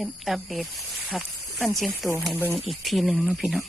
ให้อัปเดตผักฟันเชียงโตให้เบิ่งอีกทีหนึ่งเนาะพี่น้อง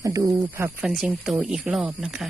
มาดูผักฟันเชียงโตอีกรอบนะคะ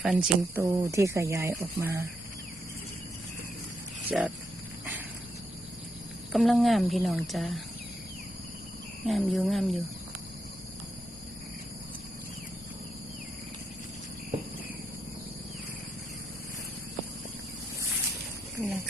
ฟันเชียงโตที่ขยายออกมาจากำลังงามพี่น้องจ้างามอยู่งามอยู่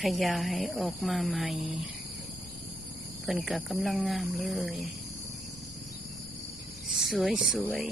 ขยายออกมาใหม่ พิ่นกับกำลังงามเลย สวยสวย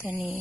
ตอนนี้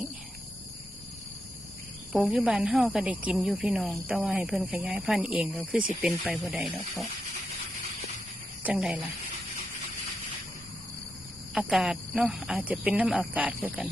ปลูกอยู่บ้านเฮาก็ได้กินอยู่พี่น้อง แต่ว่าให้เพิ่นขยายพันธุ์เองก็คือสิเป็นไปบ่ได้ดอกเพราะจังใดล่ะ อากาศเนาะอาจจะเป็นน้ำอากาศคือกัน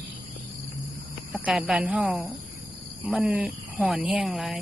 อากาศบานเฮามันห่อนแห้งลาย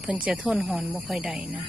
เพิ่นจะทนห่อนบ่ค่อยได้นะ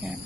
เนี่ย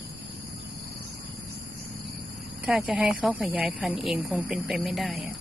ถ้าจะให้เขาขยายพันธุ์เองคงเป็นไปไม่ได้อะ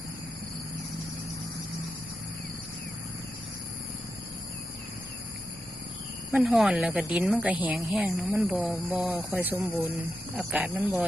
มันห่อนแล้วก็ดินมันก็แห้งแห้งเนาะมันบ่บ่ค่อยสมบูรณ์ อากาศมันบ่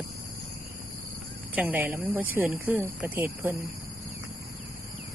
จังใดแล้วมันบ่ชื้นคือประเทศเพิ่น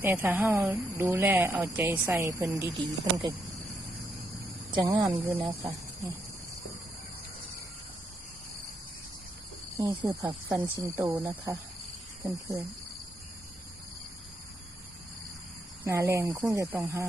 แต่ถ้าเฮาดูแลเอาใจใส่เพิ่นดีๆเพิ่นก็จะงามอยู่นะคะนี่คือผักฟันสิงโตนะคะเพื่อนๆหนาแรงคงจะต้องหา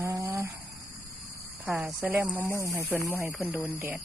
ผ่าแสลมมะม่วงให้เพิ่นบ่ให้เพิ่นโดนแดด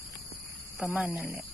ประมาณนั้นแหละ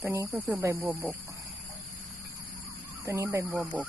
ตัวนี้ก็คือใบบัวบก ตัวนี้ใบบัวบก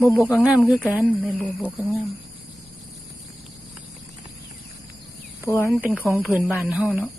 บัวบกก็งามคือกันใบบัวบกก็งามเพราะว่ามันเป็นของผืนบานเฮาเนาะ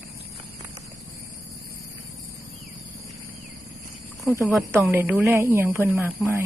คงจะว่าต้องได้ดูแลเอียงเพิ่นมากมาย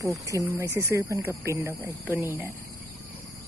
ปลูกทิมไว้ซื้อๆเพิ่นก็เป็นดอกไอ้ตัวนี้นะ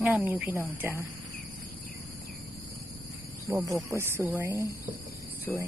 งามอยู่พี่น้องจ้าบัวบกก็สวย สวย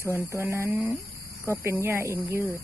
ส่วนตัวนั้นก็เป็นหญ้าเอ็นยืด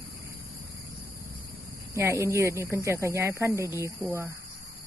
ยาเอ็นยืดนี่เพิ่นจะขยายพันธุ์ได้ดีกว่า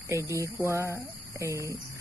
ได้ดีกว่าไอ้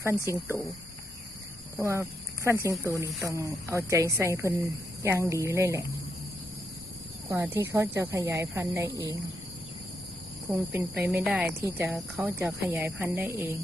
ฟันสิงโต เพราะว่าฟันสิงโตนี่ต้องเอาใจใส่เพิ่นอย่างดีเลยแหละ กว่าที่เขาจะขยายพันธุ์ได้เอง คงเป็นไปไม่ได้ที่จะเขาจะขยายพันธุ์ได้เอง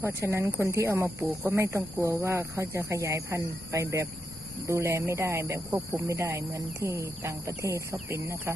เพราะฉะนั้นคนที่เอามาปลูกก็ไม่ต้องกลัวว่าเขาจะขยายพันธุ์ไปแบบดูแลไม่ได้ แบบควบคุมไม่ได้เหมือนที่ต่างประเทศเขาเป็นนะคะ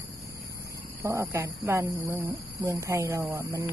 เพราะอากาศบ้านเมืองเมืองไทยเราอะมัน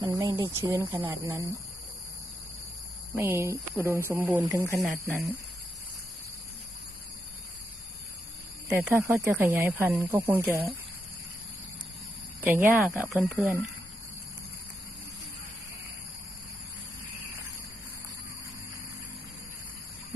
มันไม่ได้ชื้นขนาดนั้น ไม่อุดมสมบูรณ์ถึงขนาดนั้น แต่ถ้าเขาจะขยายพันธุ์ก็คงจะ จะยากอะเพื่อนๆ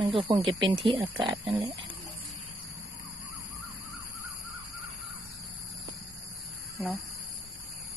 มันก็คงจะเป็นที่อากาศนั่นแหละเนาะ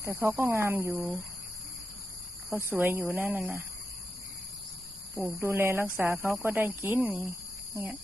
แต่เขาก็งามอยู่ เขาสวยอยู่นั่นน่ะนะปลูกดูแลรักษาเขาก็ได้กินนี่เนี่ย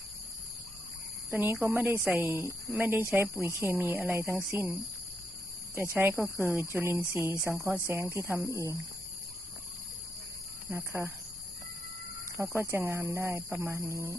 ตัวนี้ก็ไม่ได้ใส่ไม่ได้ใช้ปุ๋ยเคมีอะไรทั้งสิ้น จะใช้ก็คือจุลินทรีย์สังเคราะห์แสงที่ทำเองนะคะ เขาก็จะงามได้ประมาณนี้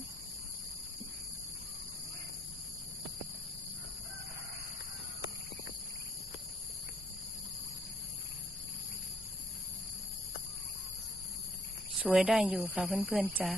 สวยได้อยู่ค่ะเพื่อนๆจ้า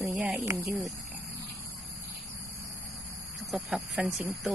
คือหญ้าอินยืด แล้วก็ผักฟันสิงโต